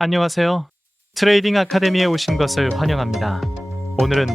안녕하세요. 트레이딩 아카데미에 오신 것을 환영합니다. 오늘은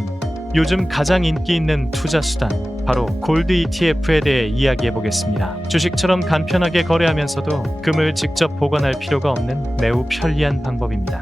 요즘 가장 인기 있는 투자 수단, 바로 골드 ETF에 대해 이야기해 보겠습니다. 주식처럼 간편하게 거래하면서도 금을 직접 보관할 필요가 없는 매우 편리한 방법입니다.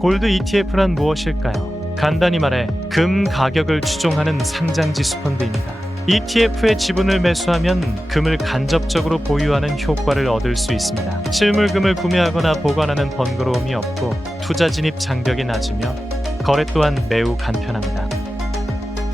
골드 ETF란 무엇일까요? 간단히 말해 금 가격을 추종하는 상장 지수 펀드입니다. ETF의 지분을 매수하면 금을 간접적으로 보유하는 효과를 얻을 수 있습니다. 실물금을 구매하거나 보관하는 번거로움이 없고 투자 진입 장벽이 낮으며 거래 또한 매우 간편합니다.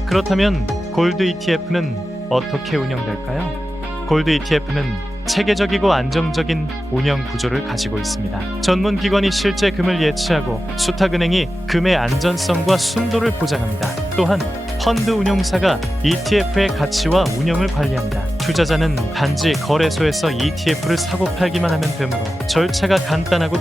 그렇다면 골드 ETF는 어떻게 운영될까요? 골드 ETF는 체계적이고 안정적인 운영 구조를 가지고 있습니다. 전문 기관이 실제 금을 예치하고 수탁은행이 금의 안전성과 순도를 보장합니다. 또한 펀드 운용사가 ETF의 가치와 운영을 관리합니다. 투자자는 단지 거래소에서 ETF를 사고 팔기만 하면 되므로 절차가 간단하고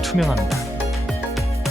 투명합니다.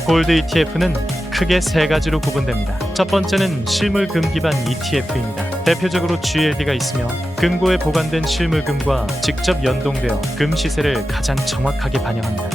골드 ETF는 크게 세 가지로 구분됩니다. 첫 번째는 실물금 기반 ETF입니다. 대표적으로 GLD가 있으며 금고에 보관된 실물금과 직접 연동되어 금 시세를 가장 정확하게 반영합니다.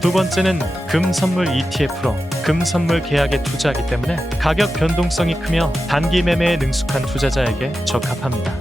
두 번째는 금 선물 ETF로 금 선물 계약에 투자하기 때문에 가격 변동성이 크며 단기 매매에 능숙한 투자자에게 적합합니다.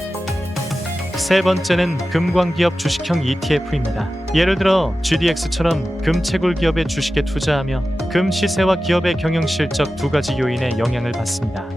세 번째는 금광기업 주식형 ETF입니다. 예를 들어 GDX처럼 금채굴 기업의 주식에 투자하며 금 시세와 기업의 경영 실적 두 가지 요인에 영향을 받습니다.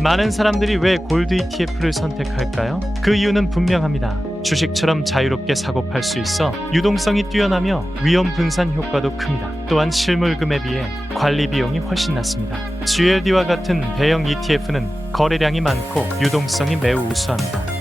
많은 사람들이 왜 골드 ETF를 선택할까요? 그 이유는 분명합니다. 주식처럼 자유롭게 사고 팔 수 있어 유동성이 뛰어나며 위험 분산 효과도 큽니다. 또한 실물금에 비해 관리 비용이 훨씬 낮습니다. GLD와 같은 대형 ETF는 거래량이 많고 유동성이 매우 우수합니다.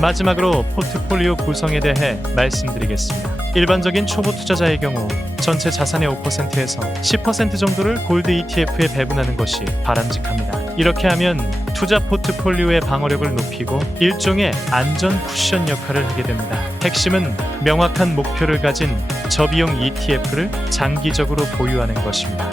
마지막으로 포트폴리오 구성에 대해 말씀드리겠습니다. 일반적인 초보 투자자의 경우 전체 자산의 5%에서 10% 정도를 골드 ETF에 배분하는 것이 바람직합니다. 이렇게 하면 투자 포트폴리오의 방어력을 높이고 일종의 안전 쿠션 역할을 하게 됩니다. 핵심은 명확한 목표를 가진 저비용 ETF를 장기적으로 보유하는 것입니다.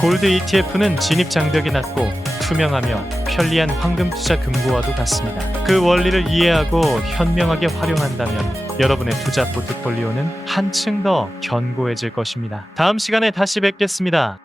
골드 ETF는 진입 장벽이 낮고 투명하며 편리한 황금 투자 금고와도 같습니다. 그 원리를 이해하고 현명하게 활용한다면 여러분의 투자 포트폴리오는 한층 더 견고해질 것입니다. 다음 시간에 다시 뵙겠습니다.